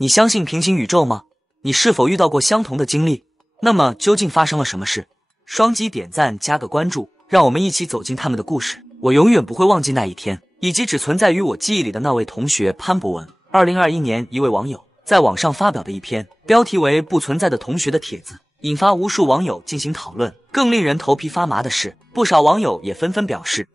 你相信平行宇宙吗？你是否遇到过相同的经历？那么究竟发生了什么事？双击点赞加个关注，让我们一起走进他们的故事。我永远不会忘记那一天，以及只存在于我记忆里的那位同学潘博文。二零二一年，一位网友在网上发表的一篇标题为“不存在的同学”的帖子，引发无数网友进行讨论。更令人头皮发麻的是，不少网友也纷纷表示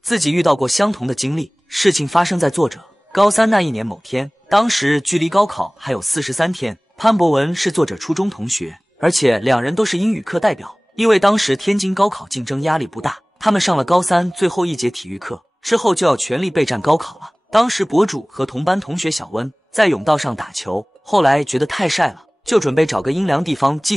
自己遇到过相同的经历。事情发生在作者高三那一年某天，当时距离高考还有四十三天。潘博文是作者初中同学，而且两人都是英语课代表。因为当时天津高考竞争压力不大，他们上了高三最后一节体育课之后就要全力备战高考了。当时博主和同班同学小温在甬道上打球，后来觉得太晒了，就准备找个阴凉地方继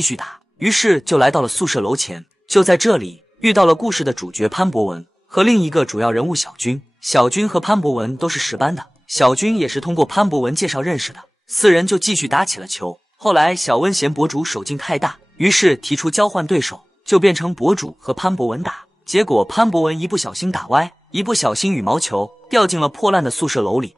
续打，于是就来到了宿舍楼前。就在这里遇到了故事的主角潘博文和另一个主要人物小军。小军和潘博文都是十班的，小军也是通过潘博文介绍认识的。四人就继续打起了球。后来小温嫌博主手劲太大，于是提出交换对手，就变成博主和潘博文打。结果潘博文一不小心打歪，一不小心羽毛球掉进了破烂的宿舍楼里。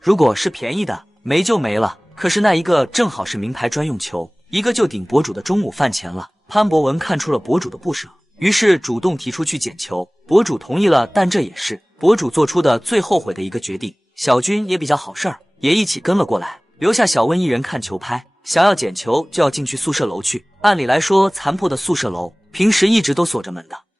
如果是便宜的，没就没了。可是那一个正好是名牌专用球，一个就顶博主的中午饭钱了。潘博文看出了博主的不舍，于是主动提出去捡球。博主同意了，但这也是博主做出的最后悔的一个决定。小军也比较好事儿，也一起跟了过来。留下小温一人看球拍，想要捡球就要进去宿舍楼去。按理来说，残破的宿舍楼平时一直都锁着门的，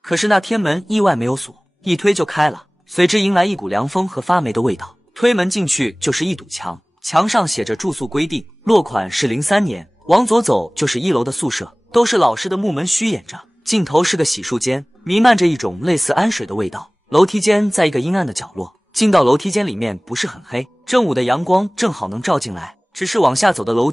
可是那天门意外没有锁，一推就开了，随之迎来一股凉风和发霉的味道。推门进去就是一堵墙，墙上写着住宿规定，落款是零三年。往左走就是一楼的宿舍，都是老式的木门虚掩着，尽头是个洗漱间，弥漫着一种类似氨水的味道。楼梯间在一个阴暗的角落。进到楼梯间里面不是很黑，正午的阳光正好能照进来。只是往下走的楼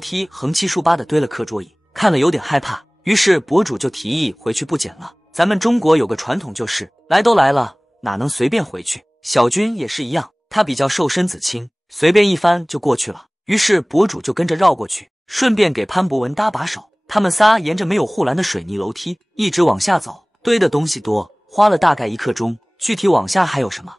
梯横七竖八的堆了课桌椅，看了有点害怕。于是博主就提议回去不捡了。咱们中国有个传统，就是来都来了，哪能随便回去？小军也是一样，他比较瘦身子轻，随便一翻就过去了。于是博主就跟着绕过去，顺便给潘博文搭把手。他们仨沿着没有护栏的水泥楼梯一直往下走，堆的东西多，花了大概一刻钟。具体往下还有什么？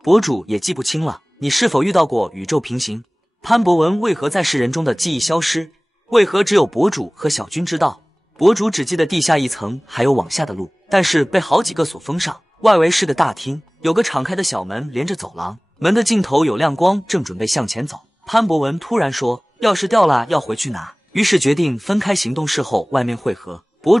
博主也记不清了。你是否遇到过宇宙平行？潘博文为何在世人中的记忆消失？为何只有博主和小军知道？博主只记得地下一层还有往下的路，但是被好几个锁封上。外围是个大厅，有个敞开的小门连着走廊，门的尽头有亮光，正准备向前走。潘博文突然说：“钥匙掉了，要回去拿。”于是决定分开行动，事后外面汇合。博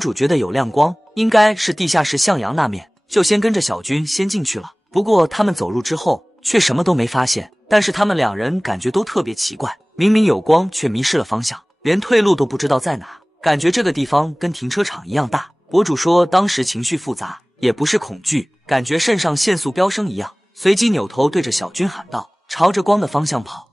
主觉得有亮光，应该是地下室向阳那面，就先跟着小军先进去了。不过他们走入之后，却什么都没发现。但是他们两人感觉都特别奇怪，明明有光，却迷失了方向，连退路都不知道在哪。感觉这个地方跟停车场一样大。博主说，当时情绪复杂，也不是恐惧，感觉肾上腺素飙升一样。随即扭头对着小军喊道：“朝着光的方向跑。”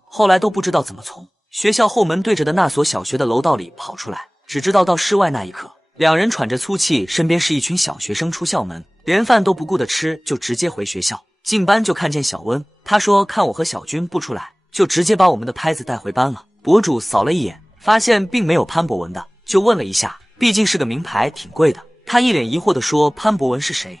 后来都不知道怎么从学校后门对着的那所小学的楼道里跑出来，只知道到室外那一刻，两人喘着粗气，身边是一群小学生出校门。连饭都不顾的吃，就直接回学校。进班就看见小温，他说看我和小军不出来，就直接把我们的拍子带回班了。博主扫了一眼，发现并没有潘博文的，就问了一下，毕竟是个名牌，挺贵的。他一脸疑惑的说：“潘博文是谁？”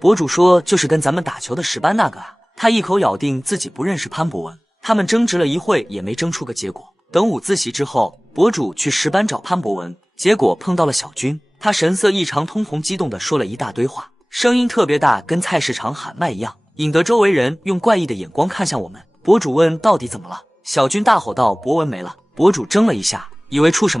博主说：“就是跟咱们打球的十班那个啊。”他一口咬定自己不认识潘博文。他们争执了一会，也没争出个结果。等午自习之后，博主去十班找潘博文，结果碰到了小军，他神色异常，通红激动的说了一大堆话。声音特别大，跟菜市场喊麦一样，引得周围人用怪异的眼光看向我们。博主问：“到底怎么了？”小军大吼道：“博文没了！”博主怔了一下，以为出什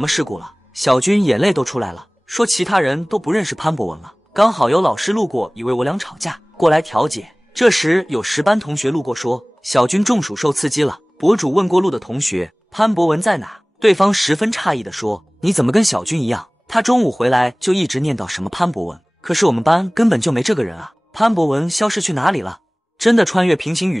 么事故了。小军眼泪都出来了，说：“其他人都不认识潘博文了，刚好有老师路过，以为我俩吵架，过来调解。”这时有十班同学路过，说：“小军中暑受刺激了。”博主问过路的同学：“潘博文在哪？”对方十分诧异的说：“你怎么跟小军一样？他中午回来就一直念叨什么潘博文。”可是我们班根本就没这个人啊！潘博文消失去哪里了？真的穿越平行宇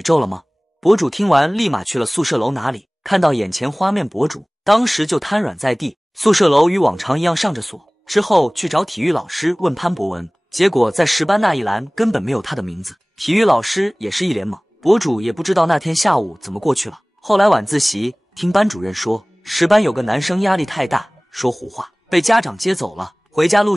宙了吗？博主听完立马去了宿舍楼哪里？看到眼前画面，博主当时就瘫软在地。宿舍楼与往常一样上着锁。之后去找体育老师问潘博文，结果在十班那一栏根本没有他的名字。体育老师也是一脸懵，博主也不知道那天下午怎么过去了。后来晚自习听班主任说，十班有个男生压力太大，说胡话，被家长接走了。回家路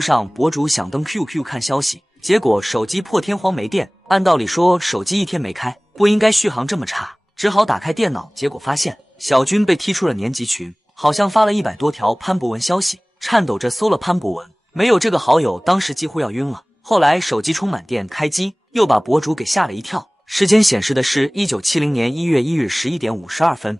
上，博主想登 QQ 看消息，结果手机破天荒没电。按道理说，手机一天没开，不应该续航这么差，只好打开电脑，结果发现小军被踢出了年级群。好。像发了一百多条潘博文消息，颤抖着搜了潘博文，没有这个好友，当时几乎要晕了。后来手机充满电开机，又把博主给吓了一跳。时间显示的是一九七零年一月一日十一点五十二分。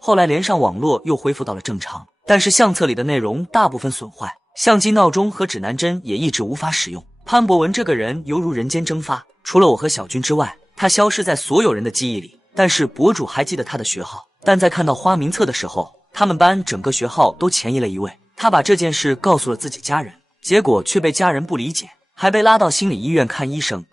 后来连上网络又恢复到了正常，但是相册里的内容大部分损坏，相机、闹钟和指南针也一直无法使用。潘博文这个人犹如人间蒸发，除了我和小军之外，他消失在所有人的记忆里。但是博主还记得他的学号，但在看到花名册的时候，他们班整个学号都前移了一位。他把这件事告诉了自己家人，结果却被家人不理解，还被拉到心理医院看医生。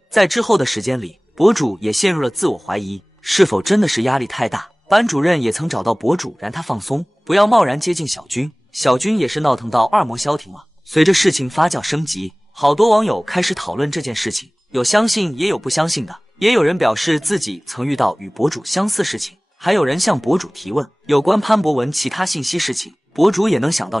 在之后的时间里，博主也陷入了自我怀疑，是否真的是压力太大？班主任也曾找到博主，让他放松，不要贸然接近小军。小军也是闹腾到二模消停了。随着事情发酵升级，好多网友开始讨论这件事情，有相信，也有不相信的。也有人表示自己曾遇到与博主相似事情，还有人向博主提问有关潘博文其他信息事情，博主也能想到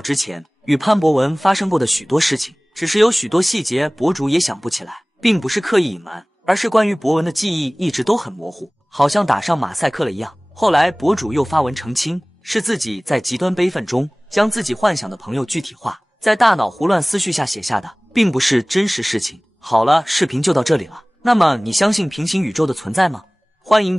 之前与潘博文发生过的许多事情，只是有许多细节博主也想不起来，并不是刻意隐瞒，而是关于博文的记忆一直都很模糊，好像打上马赛克了一样。后来博主又发文澄清，是自己在极端悲愤中将自己幻想的朋友具体化，在大脑胡乱思绪下写下的，并不是真实事情。好了，视频就到这里了。那么你相信平行宇宙的存在吗？欢迎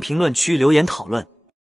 评论区留言讨论。